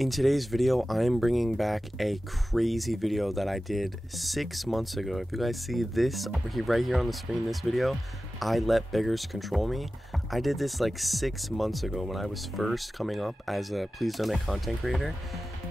In today's video, I'm bringing back a crazy video that I did six months ago. If you guys see this right here on the screen, this video, I let beggars control me. I did this like six months ago when I was first coming up as a please donate content creator.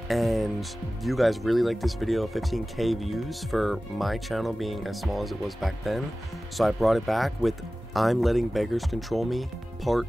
And you guys really liked this video, 15k views for my channel being as small as it was back then. So I brought it back with I'm letting beggars control me part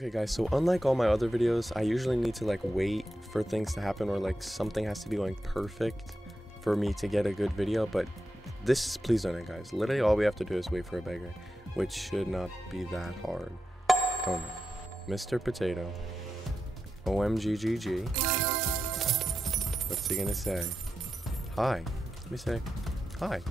Okay guys, so unlike all my other videos, I usually need to like wait for things to happen or like something has to be going perfect for me to get a good video, but this is please don't guys. Literally all we have to do is wait for a beggar, which should not be that hard. Oh no. Mr. Potato. OMGGG. What's he gonna say? Hi. Let me say hi.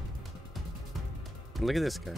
Look at this guy.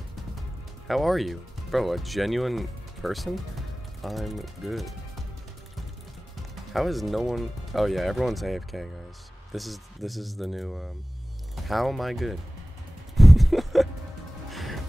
How are you? Bro, a genuine person? I'm good. How is no one? Oh yeah, everyone's AFK, guys. This is this is the new. Um, how am I good?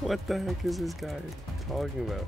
what the heck is this guy talking about?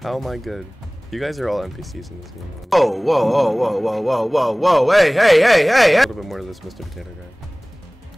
How am I good? You guys are all NPCs in this game. Oh, whoa, whoa, whoa, whoa, whoa, whoa, whoa, hey, hey, hey, hey, hey! A little bit more to this Mr. Potato guy.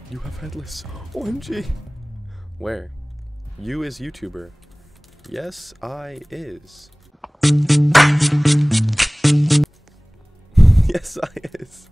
You have headless. OMG. Where? You is YouTuber. Yes, I is. yes, I is.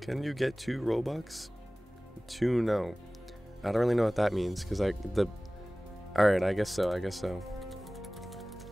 Can you get two Robux? Two, no. I don't really know what that means, because I, the... Alright, I guess so, I guess so.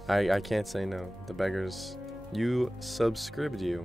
I, I can't say no. The beggars... You subscribed you.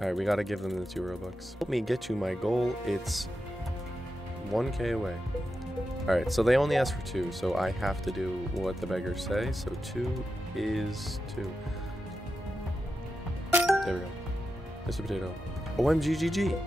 Alright, we gotta give them the two Robux. Help me get you my goal. It's 1k away. Alright, so they only ask for two, so I have to do what the beggars say. So two is two. There we go. Mr. Potato. OMGGG!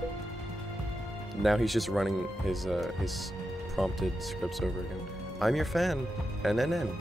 Now he's just running his uh, his prompted scripts over again. I'm your fan. NNN.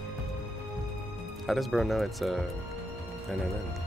How does bro know it's a uh, NNN?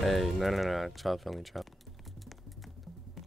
Hey, no, no, no, child friendly child.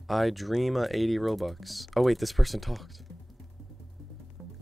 I dream a 80 Robux. Oh wait, this person talked.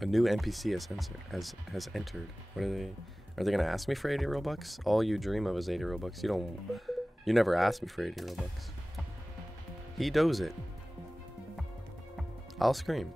A new NPC has entered. Has has entered. What are they? Are they gonna ask me for 80 Robux? All you dream of is 80 Robux. You don't. You never asked me for 80 Robux. He does it. I'll scream.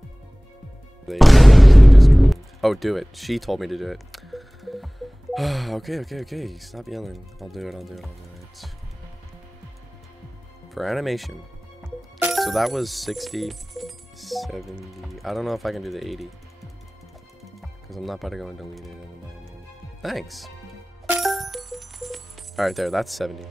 They just oh, do it. She told me to do it. okay, okay, okay. Stop yelling. I'll do it. I'll do it. I'll do it. For animation. So that was 60, 70. I don't know if I can do the 80. Because I'm not about to go and delete it. Thanks. Alright, there. That's 70.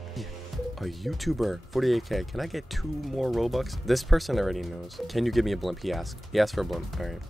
A YouTuber. 48k. Can I get two more Robux? This person already knows. Can you give me a blimp? He asked. He asked for a blimp. Alright.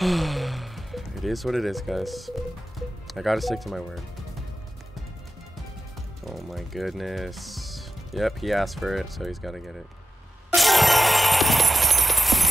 it is what it is, guys. I gotta stick to my word. Oh my goodness. Yep, he asked for it, so he's gotta get it.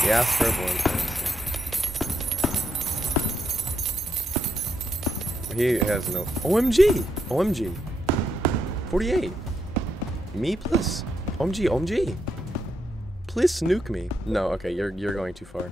He asked for a blimp. He has no. OMG! OMG! 48. Me plus. OMG, OMG. Please nuke me. No, okay, you're you're going too far.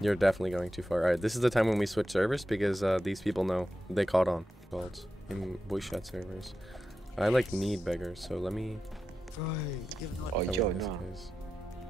You're definitely going too far. Alright, this is the time when we switch servers because uh, these people know they caught on. Called in voice chat servers. I like need beggars, so let me. Oh, yo, no.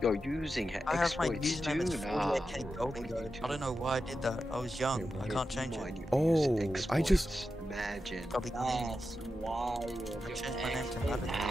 You're using I have my username as 48k golden go. I don't know why I did that. I was young. I can't change it. Oh, I just imagine. Probably that's wild.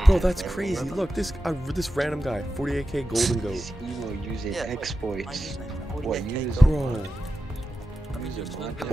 Bro, that's crazy. Look, this uh, this random guy, 48k golden go. Emo using yeah, exploits. What use? Bro.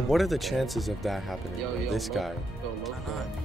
What are the chances of that happening? Yo, yo, this guy. Yo,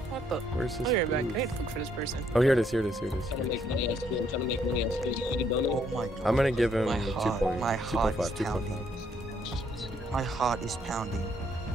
what the? Where's his? I'll be right back. I need to look for this person. Oh, here it is. Here it is. Here it is. I'm trying to make money as I'm trying to make money as You. Oh my god. I'm gonna give him my 2 heart, point, my 2.5. 2.5. My heart is pounding.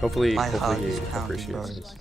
Hopefully, my hopefully he appreciates this.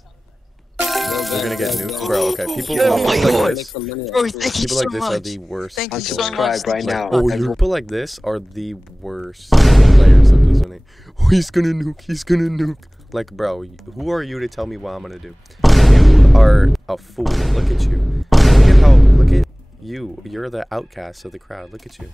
We're gonna get nuked, bro. Okay, people, oh my like god. this, bro, thank people like so this much. are the worst. Thank you people. so much. right now. Oh, people like this are the worst players of this one. Oh, he's gonna nuke. He's gonna nuke. Like, bro, who are you to tell me what I'm gonna do? You are a fool. Look at you. Look at how. Look at you. You're the outcast of the crowd. Look at you.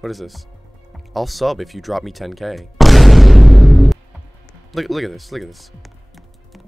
What is this? I'll sub if you drop me 10k. Look, look at this. Look at this.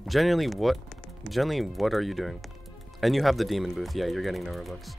Genuinely, what? Genuinely, what are you doing? And you have the demon booth. Yeah, you're getting no Robux.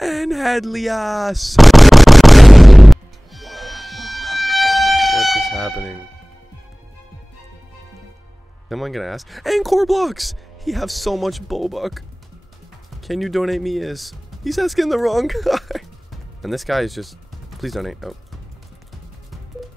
And Headless! What is happening? Someone gonna ask? And Korblox! He have so much bullbuck. Can you donate me is? He's asking the wrong guy. and this guy is just, please donate. Oh.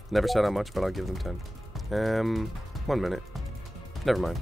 Never said how much, but I'll give them 10. Um, one minute. Never mind.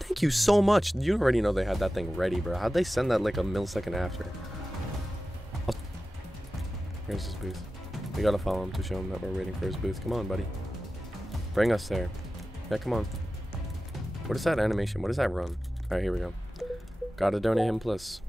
Thank you so much. You already know they had that thing ready, bro. How'd they send that like a millisecond after? Where's his booth? We gotta follow him to show him that we're waiting for his booth. Come on, buddy. Bring us there. Yeah, come on. What is that animation? What does that run? Alright, here we go. Gotta donate him plus.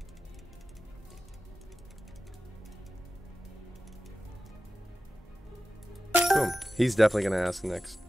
He's definitely gonna ask next.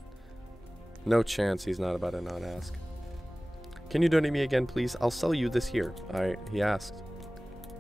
No chance he's not about to not ask. Can you donate me again, please? I'll sell you this here. Alright, he asked.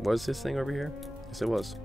Was this thing over here? Yes, it was.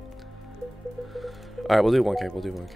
Alright, we'll do 1k. We'll do 1k.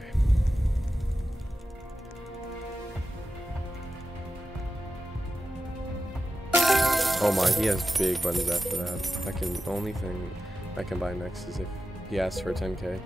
Oh my, he has big buttons after that. I can, only thing I can buy next is if he asks for 10k.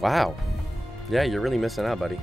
Wow. Yeah, you're really missing out, buddy.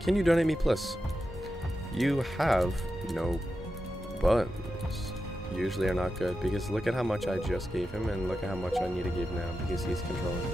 Can you donate me plus? You have no buttons. Usually are not good because look at how much I just gave him and look at how much I need to give now because he's controlling.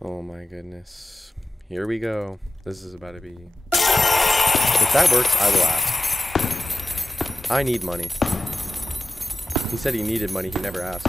Oh my goodness. Here we go. This is about to be... If that works, I will ask. I need money. He said he needed money. He never asked.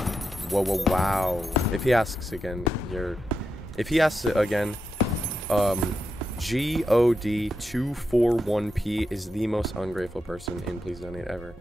Whoa, whoa, wow. If he asks again, you're... If he asks again, um, GOD241P is the most ungrateful person in Please Donate ever.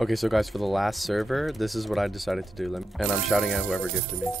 Okay, so guys, for the last server, this is what I decided to do. And I'm shouting out whoever gifted me.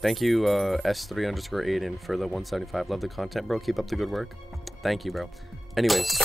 Thank you, uh, S3 underscore Aiden, for the 175. Love the content, bro. Keep up the good work. Thank you, bro. Anyways,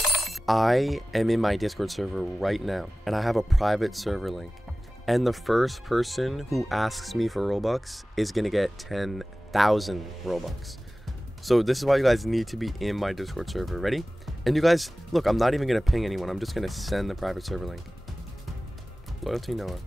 I am in my Discord server right now, and I have a private server link. And the first person who asks me for Robux is going to get 10,000 Robux. So this is why you guys need to be in my Discord server. Ready? And you guys, look, I'm not even going to ping anyone. I'm just going to send the private server link. Loyalty Noah.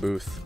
Booth.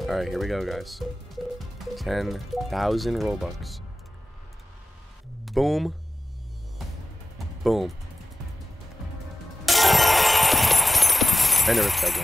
Alright, here we go, guys. 10,000 Robux. Boom. Boom. And a respect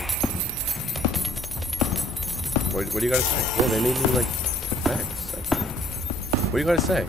What, what do you gotta say? Whoa, they made me like effects. What do you gotta say?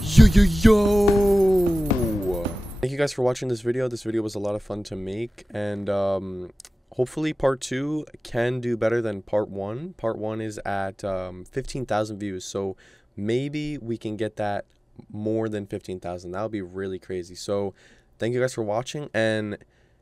Yo, yo, yo! Thank you guys for watching this video. This video was a lot of fun to make. And um, hopefully part two can do better than part one. Part one is at um, 15,000 views. So maybe we can get that more than 15,000. That would be really crazy. So thank you guys for watching. And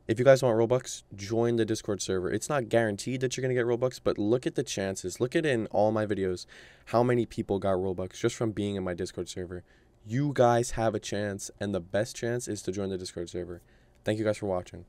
if you guys want Robux, join the Discord server. It's not guaranteed that you're going to get Robux, but look at the chances. Look at in all my videos how many people got Robux just from being in my Discord server. You guys have a chance, and the best chance is to join the Discord server. Thank you guys for watching.